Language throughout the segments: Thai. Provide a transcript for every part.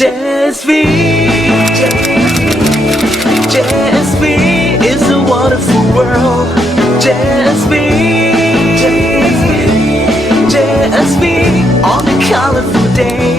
JSV JSV is a wonderful world JSV JSV on a colorful day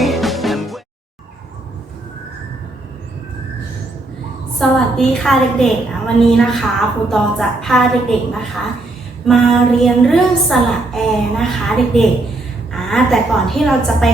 สวัสดีค่ะเด็กๆนะวันนี้นะคะครูตองจะพาเด็กๆนะคะ มาเรียนเรื่องสระแอนะคะเด็กๆอ่าแต่ก่อนที่เราจะไป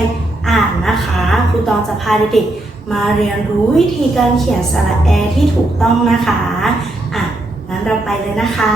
อ่านนะคะครูตองจะพาเด็กๆมาเรียนรู้วิธีการเขียนสระแอที่ถูกต้องนะคะอะงั้นเราไปเลยนะคะ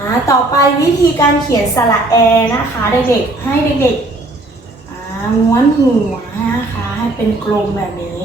อ่าต่อไปวิธีการเขียนสระแอนะคะเด็กๆให้เด็กๆอ่าม้วนหัวนะคะให้เป็นกลมแบบนี้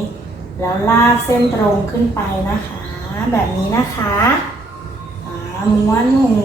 แล้วลากเส้นตรงขึ้นไปนะคะ แบบนี้นะคะอ่าม้วนหั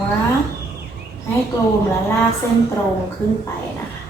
ว ให้กลมแล้วลากเส้นตรงขึ้นไปนะคะ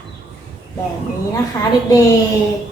แบบนี้นะคะเด็กๆ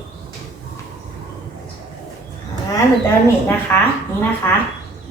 อ่าหนูจะหนีนะคะ นี่นะคะ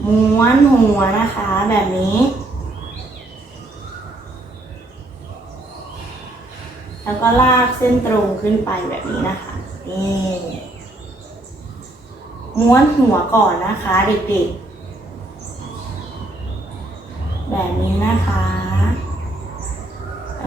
ม้วนหัวนะคะแบบนี้แล้วก็ลากเส้นตรงขึ้นไปแบบนี้นะคะ นี่ ม้วนหัวก่อนนะคะเด็กๆ แบบนี้นะคะ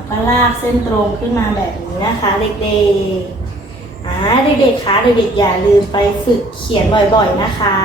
ก็ลากเส้นตรงขึ้นมาแบบนี้นะคะเด็กๆอ่าเด็กๆคะเด็กๆอย่าลืมไปฝึกเขียนบ่อยๆนะคะ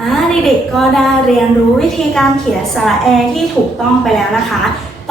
อ่าเด็กๆก็ได้เรียนรู้วิธีการเขียนสระแอที่ถูกต้องไปแล้วนะคะ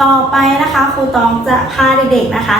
ต่อไปนะคะครูตองจะพาเด็กๆนะคะ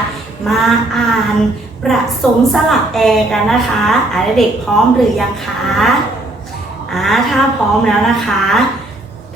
มาอ่านประสมสระแอกันนะคะอ่าเด็กๆพร้อมหรือยังคะอ่าถ้าพร้อมแล้วนะคะ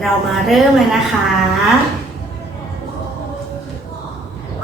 เรามาเริ่มเลยนะคะ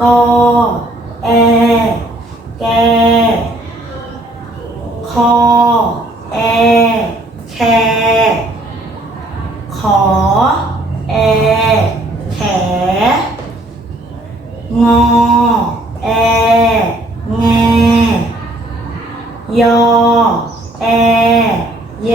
กอแอแกคอแอแคขอแอแขงอแอ แง ยอ แอ แย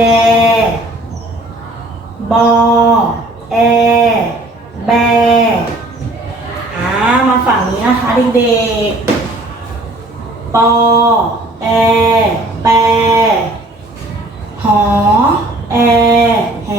บอ แอ แบ อ่า มาฝั่งนี้นะคะ เด็กๆปอแอแปหอแอแห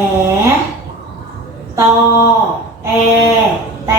ตอแอแต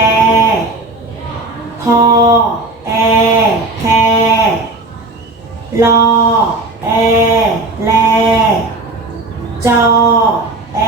พอแอแพลอแอแลจอแอ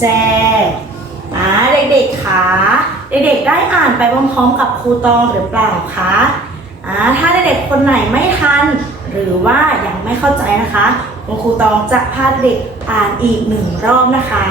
แจอ่าเด็กๆคะ เด็กๆได้อ่านไปพร้อมๆกับครูตองหรือเปล่าคะอ่าถ้าเด็กๆคนไหนไม่ทัน หรือว่ายังไม่เข้าใจนะคะคุณครูตองจะพาเด็กอ่านอีกหนึ่งรอบนะคะ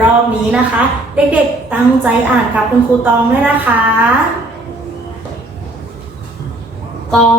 รอบนี้นะคะ เด็กๆตั้งใจอ่านกับคุณครูตองด้วยนะคะกอ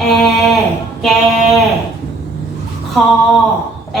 แอแกคอแอ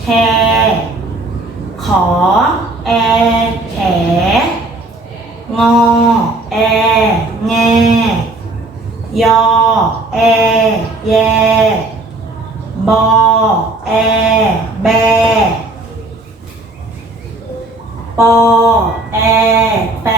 แคขอแอแข งอ แอ แง ยอ แอ แย บอ แอ แบ ปอ แอ แป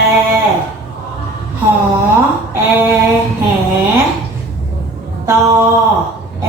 หอ แอ แห ตอ แอ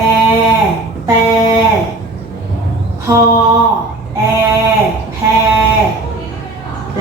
แต พอ แอ แพ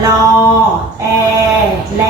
ลอ แอ แล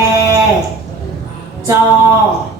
จอ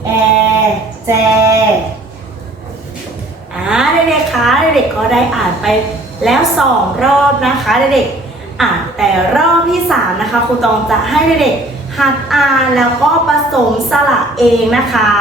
แอ แจ อ่าเด็กๆคะเด็กๆก็ได้อ่านไปแล้ว สองรอบนะคะเด็กๆอ่านแต่รอบที่สามนะคะครูตองจะให้เด็กๆหัดอ่านแล้วก็ผสมสระเองนะคะ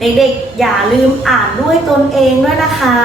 เด็กๆอย่าลืมอ่านด้วยตนเองด้วยนะคะ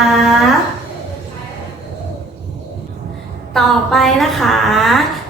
ต่อไปนะคะ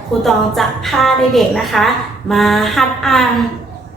ครูตองจะพาเด็กๆนะคะ มาหัดอ่าน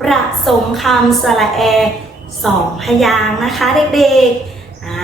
ประสมคำสระแอสองพยางนะคะเด็กๆ อ่า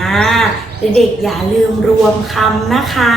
เด็กๆอย่าลืมรวมคำนะคะ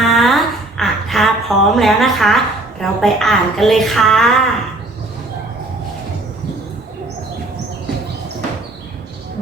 อะถ้าพร้อมแล้วนะคะ เราไปอ่านกันเลยค่ะ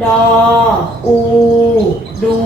ดอ อู ดู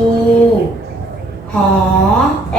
หอ แอ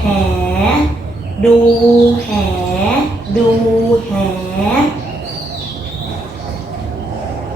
แห ดูแห ดูแห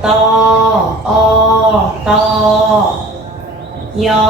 ตอ อ ตอ ยอ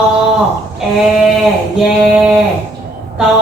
แอ แย ตอ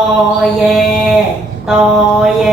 แย ตอแย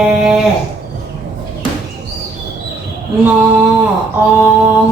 งออ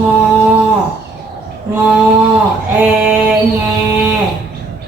งองอแอแง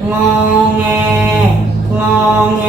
งอแงงอแง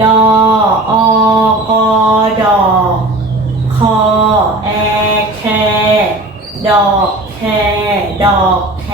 ดออกอดอกคอแอแค ดอกแค ดอกแค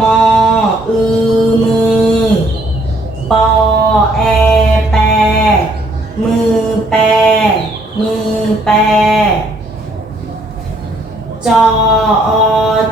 มออือมือ ปอแอแป มือแป มือแป จออ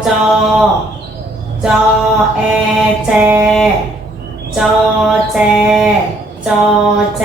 จอ จอแอแจ จอแจ จอแจ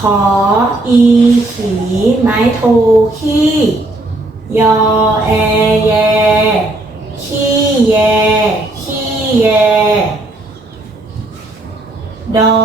ขออีขีไม้โทขี้ยอแอแยขี้แยขี้แยดอ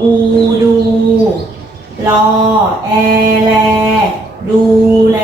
อูดูรอแอแล ดูแล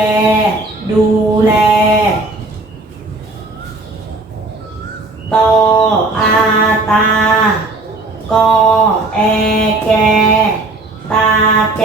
ดูแลตออาตากอแอแก แก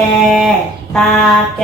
ตาแก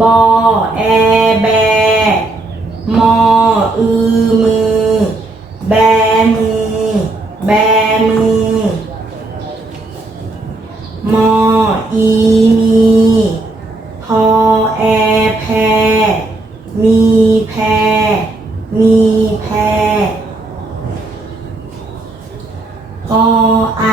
บอแอแบ มออือมื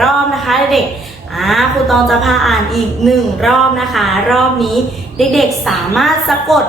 รอบนะคะเด็กๆอ่าครูตองจะพาอ่านอีกหนึ่งรอบนะคะ รอบนี้เด็กๆสามารถสะกด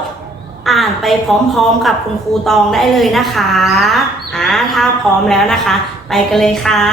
อ่านไปพร้อมๆกับคุณครูตองได้เลยนะคะอ่าถ้าพร้อมแล้วนะคะ ไปกันเลยค่ะ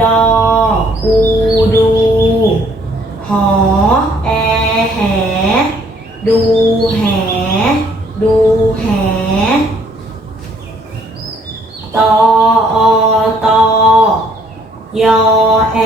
ดออูดูหอแอแห ดูแห ดูแห ตออตอยอแอ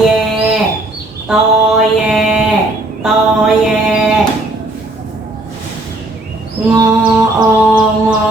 แยตอแยตอแยงอองอ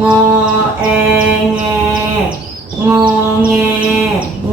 งอแอแงงอแง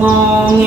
งอแง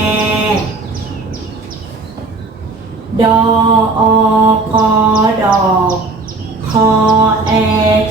ดออกอดอกคอแอ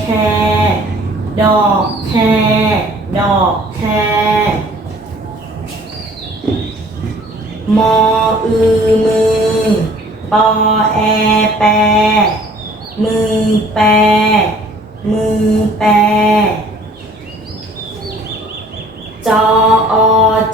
แค ดอกแคดอกแคมออือมือ ปอแอแปมือแปมือแปจออ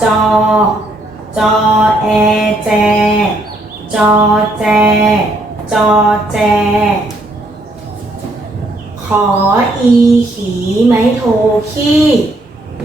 จอ จอแอแจ จอแจ จอแจ ขออีขีไม้โทขี้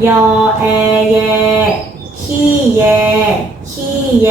ยอแอแย ขี้แย ขี้แย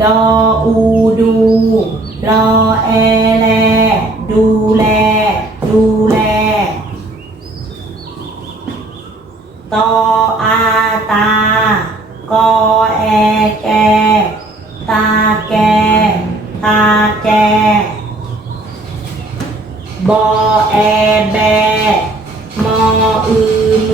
ดออูดูรอแอแล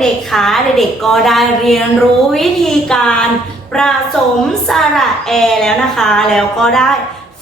เด็กๆคะเด็กๆก็ได้เรียนรู้วิธีการประสมสระแอแล้วนะคะ แล้วก็ได้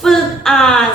ฝึกอ่าน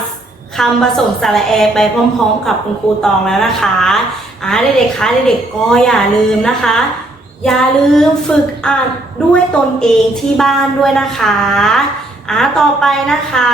คำผสมสระแอไปพร้อมๆ กับคุณครูตองแล้วนะคะอ่าเด็กๆคะเด็กๆก็อย่าลืมนะคะ อย่าลืมฝึกอ่านด้วยตนเองที่บ้านด้วยนะคะอ่าต่อไปนะคะ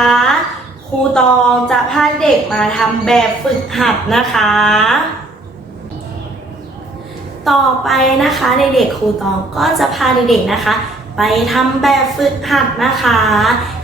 ครูตองจะพาเด็กมาทำแบบฝึกหัดนะคะ ต่อไปนะคะ เด็กๆครูตองก็จะพาเด็กๆนะคะ ไปทำแบบฝึกหัดนะคะ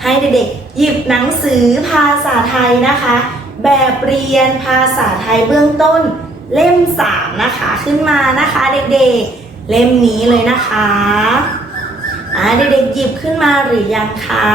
ให้เด็กๆหยิบหนังสือภาษาไทยนะคะ แบบเรียนภาษาไทยเบื้องต้นเล่ม 3 นะคะขึ้นมานะคะ เด็กๆเล่มนี้เลยนะคะอ่าเด็กๆหยิบขึ้นมาหรือยังคะ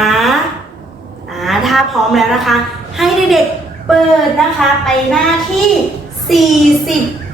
อ่าถ้าพร้อมแล้วนะคะ ให้เด็กๆเปิดนะคะไปหน้าที่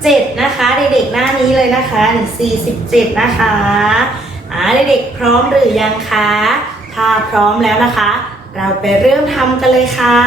47 นะคะเด็กๆหน้านี้เลยนะคะนี่47 นะคะอ่าเด็กๆพร้อมหรือยังคะ ถ้าพร้อมแล้วนะคะ เราไปเริ่มทำกันเลยค่ะ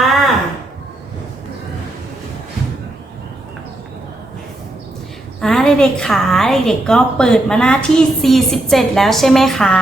อ่าเด็กๆขาเด็กๆก็เปิดมาหน้าที่ 47 แล้วใช่ไหมคะ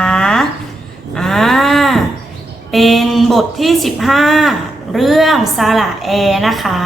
อ่าเป็นบทที่ 15 เรื่องสระแอนะคะ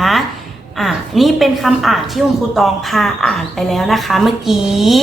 อ่านี่เป็นคำอ่านที่คุณครูตองพาอ่านไปแล้วนะคะเมื่อกี้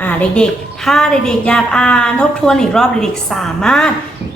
อ่าเด็กๆ ถ้าเด็กๆอยากอ่านทบทวนอีกรอบเด็กๆสามารถ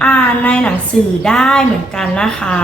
อ่านในหนังสือได้เหมือนกันนะคะ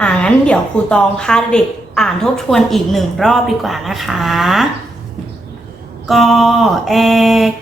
อ่างั้นเดี๋ยวครูตองพาเด็กอ่านทบทวนอีกหนึ่งรอบดีกว่านะคะกอแอ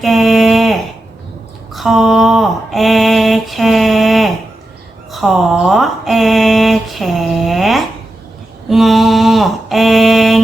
แกคอแอแค อแอแข งอ แอ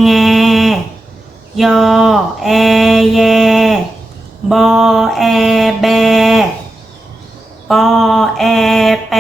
แง ยอ แอแย บอ แอแบ ปอ แอแป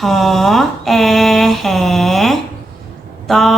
หอ แอแห ตอ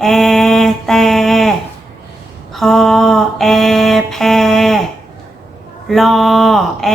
แอแต พอ แอแพลอแอ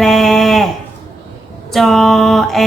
แล จอแอ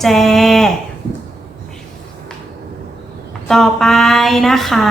แจ ต่อไปนะคะ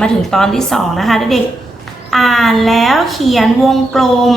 มาถึงตอนที่สองนะคะเด็กๆอ่านแล้วเขียนวงกลม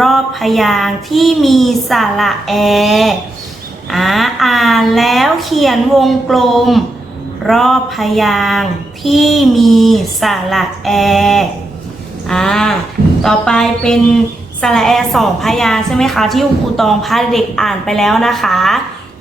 รอบพยางที่มีสระแออ่าอ่านแล้วเขียนวงกลม รอบพยางที่มีสระแออ่าต่อไปเป็นสระแอสองพยางใช่ไหมคะที่ครูตองพาเด็กอ่านไปแล้วนะคะ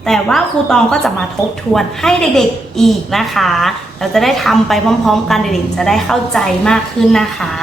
แต่ว่าครูตองก็จะมาทบทวนให้เด็กๆอีกนะคะ เราจะได้ทำไปพร้อมๆ กันเด็กๆจะได้เข้าใจมากขึ้นนะคะ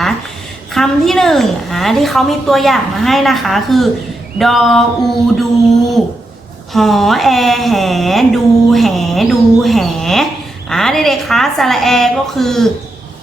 คำที่หนึ่งอ่าที่เขามีตัวอย่างมาให้นะคะคือ ดออูดู หอแอแห ดูแห ดูแหอ่าเด็กๆคะสระแอก็คือ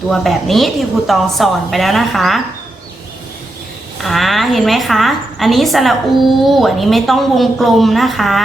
ตัวแบบนี้ที่ครูตองสอนไปแล้วนะคะอ่าเห็นไหมคะ อันนี้สระอู อันนี้ไม่ต้องวงกลมนะคะ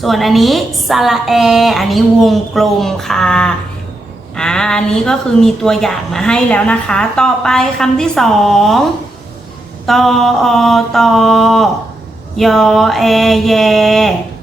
ส่วนอันนี้สระแอ อันนี้วงกลมค่ะอ่าอันนี้ก็คือมีตัวอย่างมาให้แล้วนะคะ ต่อไปคำที่สองตออตอยอแอแย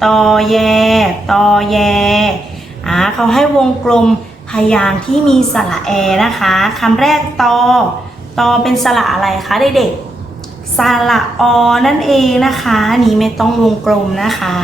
ตอแยตอแยอ่าเขาให้วงกลมพยางที่มีสระแอนะคะคำแรกตอตอเป็นสระอะไรคะเด็กๆสระอนั่นเองนะคะนนี้ไม่ต้องวงกลมนะคะ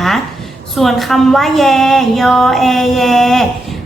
ส่วนคำว่าแย ยอแอแย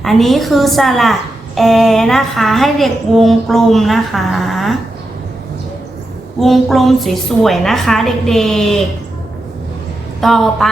อันนี้คือสระแอนะคะ ให้เด็กวงกลมนะคะ วงกลมสวยๆนะคะ เด็กๆ ต่อไป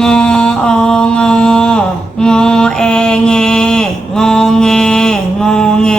งอองงอแอแงงอแงงอแง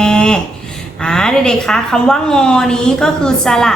อ่าเด็กๆคะคำว่างอนี้ก็คือสระ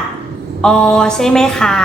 อใช่ไหมคะ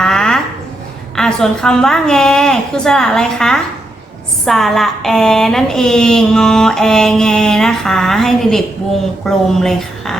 อ่าส่วนคำว่าแง คือสระอะไรคะสระแอนั่นเองงอแอแงนะคะ ให้เด็กๆวงกลมเลยค่ะ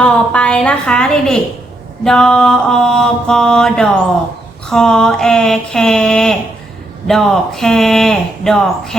ต่อไปนะคะเด็กๆดออกอดอกคอแอแคดอกแคดอกแค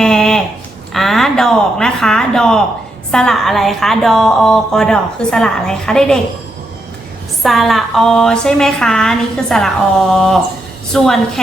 อ่าดอกนะคะ ดอกสระอะไรคะ ดออกอดอกคือสระอะไรคะเด็กๆ สระอใช่ไหมคะนี่คือสระอ ส่วนแค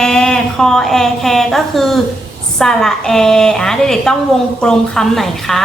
คอแอแคก็คือสระแออ่าเด็กๆต้องวงกลมคำไหนคะ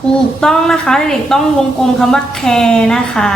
ถูกต้องนะคะเด็กๆต้องวงกลมคำว่าแคร์นะคะ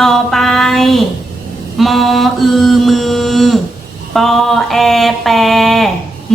ต่อไป มออือมือ ปอแอแป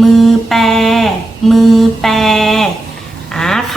มือแป มือแป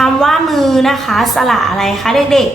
รมือนะคะ สระอะไรคะเด็ก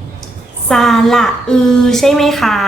ๆ สระอือใช่ไหมคะ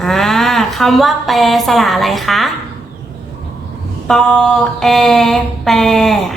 อ่าคำว่าแปรสระอะไรคะปอแอแปร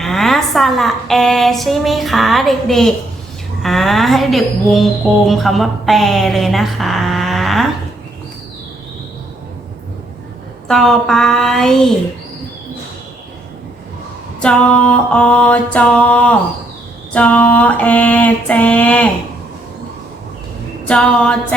อ่าสระแอใช่ไหมคะ เด็กๆอ่าให้เด็กวงกลมคำว่าแปรเลยนะคะ ต่อไป จออจอ จอแอแจ จอแจ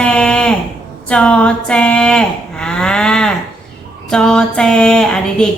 จอแจ อ่า จอแจ อะเด็ก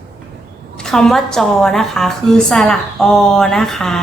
ๆคำว่าจอนะคะ คือสระอนะคะ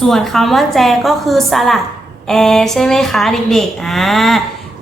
ส่วนคำว่าแจก็คือสระแอใช่ไหมคะเด็กๆ อ่า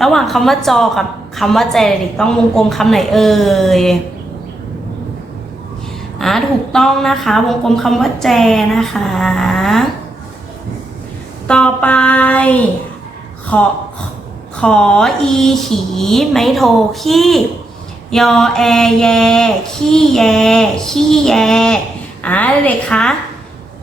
ระหว่างคำว่าจอกับคำว่าแจเด็กต้องวงกลมคำไหนเอ่ย อ่าถูกต้องนะคะ วงกลมคำว่าแจนะคะ ต่อไปขอขออีขีไม้โทขี้ยอแอแย ขี้แย ขี้แยอ่าเด็กๆคะ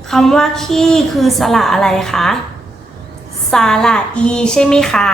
คำว่าขี้คือสระอะไรคะสระอีใช่ไหมคะ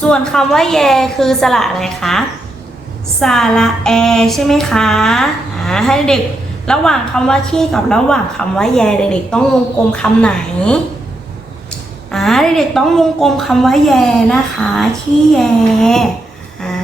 ส่วนคำว่าแยคือสระอะไรคะสระแอใช่ไหมคะอ่าให้เด็ก ระหว่างคำว่าขี้กับระหว่างคำว่าแยเด็กๆต้องวงกลมคำไหนอ่าเด็กๆต้องวงกลมคำว่าแยนะคะ ขี้แยอ่า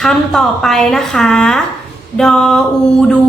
คำต่อไปนะคะ ดออูดู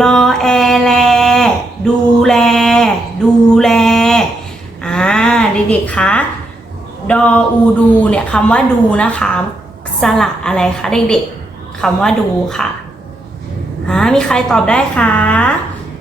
รอแอแล ดูแล ดูแลอ่าเด็กๆคะดออูดูเนี่ยคำว่าดูนะคะ สระอะไรคะเด็กๆคำว่าดูค่ะ อ่ามีใครตอบได้คะ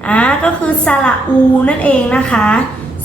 อ่าก็คือสระอูนั่นเองนะคะ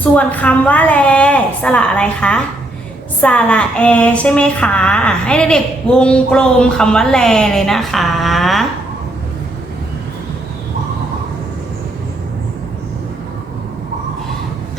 ส่วนคำว่าแลสระอะไรคะสระแอใช่ไหมคะอะให้เด็กๆวงกลมคำว่าแลเลยนะคะ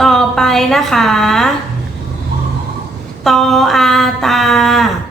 ต่อไปนะคะ ตออาตา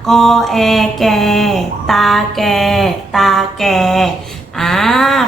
กอแอแก ตาแก ตาแก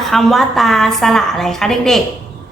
คำว่าตาสระอะไรคะเด็ก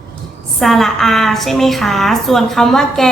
ๆ สระอาใช่ไหมคะ ส่วนคำว่าแก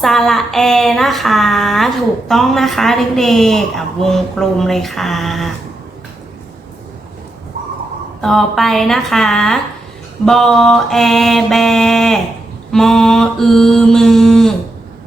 สระแอนะคะ ถูกต้องนะคะเด็กๆอะวงกลมเลยค่ะ ต่อไปนะคะบอแอแบมออือมือ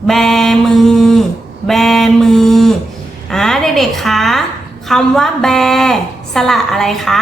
แบมือ แบมืออ่าเด็กๆคะคำว่าแบ สระอะไรคะ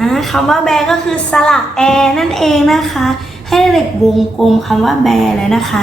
อ่าคำว่าแบก็คือสระแอนั่นเองนะคะ ให้เด็กวงกลมคำว่าแบเลยนะคะ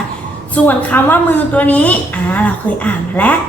ส่วนคำว่ามือตัวนี้อ่าเราเคยอ่านมาแล้ว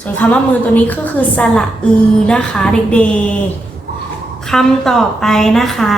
ส่วนคำว่ามือตัวนี้ก็คือสระอือนะคะเด็กๆคำต่อไปนะคะ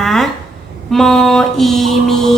มออีมี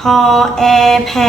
พอแอแพร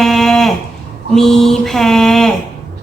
มีแพร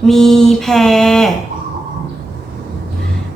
มีแพร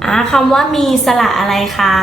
อ่าคำว่ามีสระอะไรคะ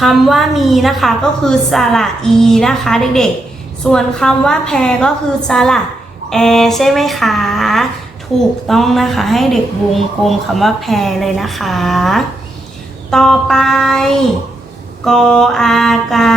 คำว่ามีนะคะก็คือสระอีนะคะเด็กๆ ส่วนคำว่าแพรก็คือสระแอใช่ไหมคะ ถูกต้องนะคะให้เด็กวงกลมคำว่าแพรเลยนะคะ ต่อไปกออากา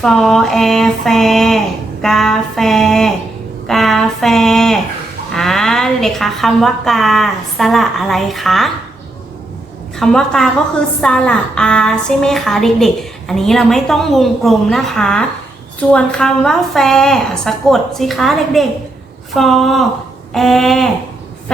ฟอแอแฟกาแฟ กาแฟอ่าเด็กๆคะคำว่ากาสระอะไรคะ คำว่ากาก็คือสระอาใช่ไหมคะเด็กๆ อันนี้เราไม่ต้องวงกลมนะคะ ส่วนคำว่าแฟอ่สะกดสิคะเด็กๆฟอแอแฟ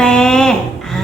อ่า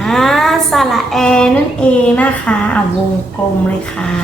สระแอนั่นเองนะคะอะวงกลมเลยค่ะ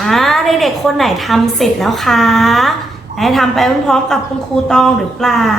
อ่าเด็กๆคนไหนทำเสร็จแล้วคะได้ทำไปพร้อมๆกับคุณครูตองหรือเปล่า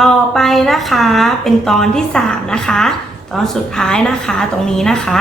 ต่อไปนะคะเป็นตอนที่สามนะคะ ตอนสุดท้ายนะคะตรงนี้นะคะ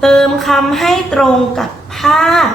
เติมคำให้ตรงกับภาพ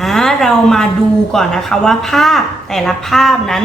อ่าเรามาดูก่อนนะคะว่าภาพแต่ละภาพนั้น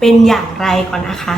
เป็นอย่างไรก่อนนะคะ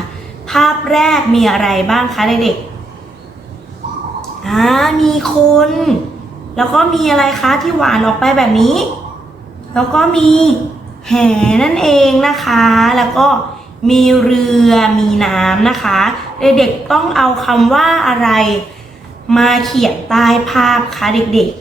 ภาพแรกมีอะไรบ้างคะเด็กๆอ่ามีคน แล้วก็มีอะไรคะที่หวานออกไปแบบนี้ แล้วก็มีแหนั่นเองนะคะ แล้วก็ มีเรือมีน้ำนะคะ เด็กๆต้องเอาคำว่าอะไร มาเขียนใต้ภาพคะเด็กๆ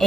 เอ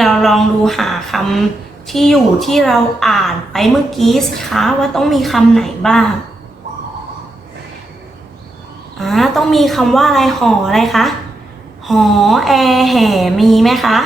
เราลองดูหาคำที่อยู่ที่เราอ่านไปเมื่อกี้สิคะว่าต้องมีคำไหนบ้างอ่าต้องมีคำว่าอะไรหออะไรคะหอแอแห่มีไหมคะ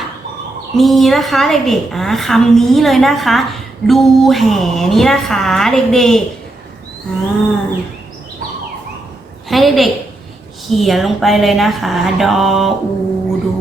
มีนะคะเด็กๆอ่าคำนี้เลยนะคะ ดูแห่นี้นะคะ เด็กๆ ให้เด็กๆเขียนลงไปเลยนะคะ ดออูดู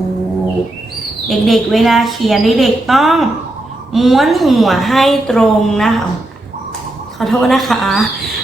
เด็กๆ เวลาเขียนเด็กๆต้อง ม้วนหัวให้ตรงนะคะขอโทษนะคะ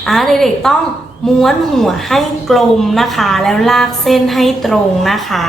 อ่าเด็กๆต้องม้วนหัวให้กลมนะคะ แล้วลากเส้นให้ตรงนะคะ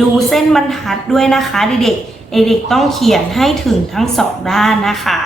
ดูเส้นบรรทัดด้วยนะคะเด็กๆ เด็กๆต้องเขียนให้ถึงทั้งสองด้านนะคะ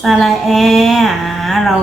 สระแออ่าเรา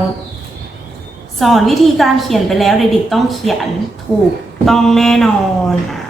สอนวิธีการเขียนไปแล้วเด็กๆต้องเขียนถูกต้องแน่นอนอะ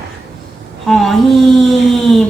หอหีบ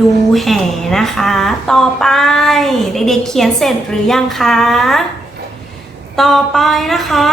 ดูแห่นะคะ ต่อไปเด็กๆเขียนเสร็จหรือยังคะ ต่อไปนะคะ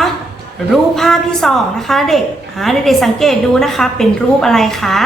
รูปภาพที่สองนะคะเด็ก เด็กๆสังเกตดูนะคะ เป็นรูปอะไรคะ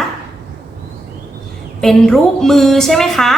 เป็นรูปมือใช่ไหมคะ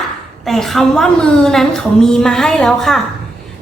แต่คำว่ามือนั้นเขามีมาให้แล้วค่ะ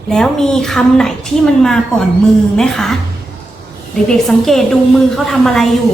แล้วมีคำไหนที่มันมาก่อนมือไหมคะ เด็กๆสังเกตดูมือเขาทำอะไรอยู่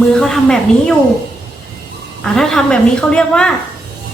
มือเขาทำแบบนี้อยู่อ่าถ้าทำแบบนี้เขาเรียกว่า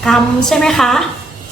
กำใช่ไหมคะ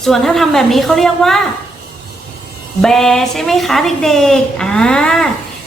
ส่วนถ้าทำแบบนี้เขาเรียกว่า แบใช่ไหมคะ เด็กๆ อ่า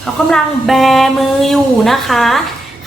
เขากำลังแบมืออยู่นะคะ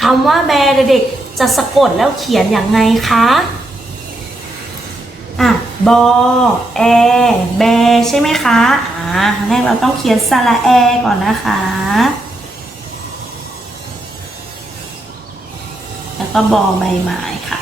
คำว่าแบเด็กๆจะสะกดแล้วเขียนอย่างไงคะอะบอแอแบใช่ไหมคะอ่าแรกเราต้องเขียนสระแอก่อนนะคะ แล้วก็บอใบไม้ค่ะ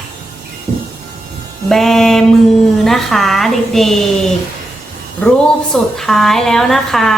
แบมือนะคะเด็กๆ รูปสุดท้ายแล้วนะคะ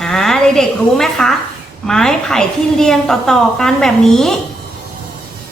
อ่าเด็กๆรู้ไหมคะ ไม้ไผ่ที่เรียงต่อๆกันแบบนี้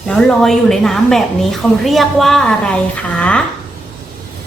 แล้วลอยอยู่ในน้ำแบบนี้เขาเรียกว่าอะไรคะ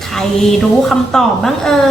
ใครรู้คำตอบบ้างเอ่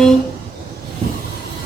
ย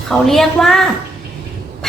เขาเรียกว่า แพ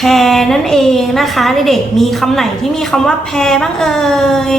นั่นเองนะคะเด็กๆมีคำไหนที่มีคำว่าแพบ้างเอ่ย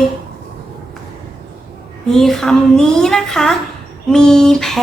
มีคำนี้นะคะ มีแพร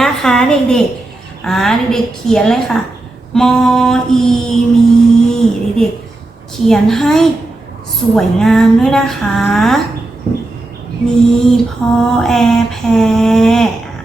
นะคะเด็กๆอ่าเด็กๆเขียนเลยค่ะ มออีมี เด็กๆเขียนให้สวยงามด้วยนะคะ มีพอแอแพรอะ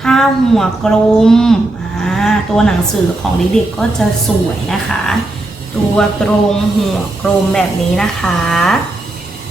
ถ้าหัวกลมอ่าตัวหนังสือของเด็กๆก็จะสวยนะคะ ตัวตรงหัวกลมแบบนี้นะคะ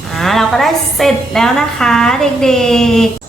อ่าเราก็ได้เสร็จแล้วนะคะเด็กๆ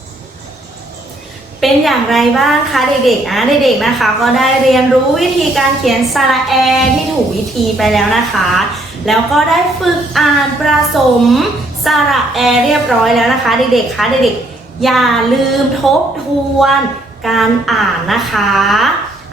เป็นอย่างไรบ้างคะเด็กๆอ่าเด็กๆนะคะ ก็ได้เรียนรู้วิธีการเขียนสระแอที่ถูกวิธีไปแล้วนะคะ แล้วก็ได้ฝึกอ่านประสมสระแอเรียบร้อยแล้วนะคะ เด็กๆคะเด็กๆอย่าลืมทบทวนการอ่านนะคะ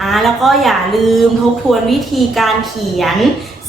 อ่าแล้วก็อย่าลืมทบทวนวิธีการเขียน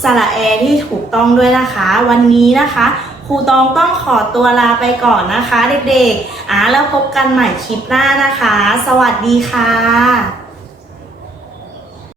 สระแอที่ถูกต้องด้วยนะคะ วันนี้นะคะ ครูตองต้องขอตัวลาไปก่อนนะคะ เด็กๆอ่าแล้วพบกันใหม่คลิปหน้านะคะ สวัสดีค่ะ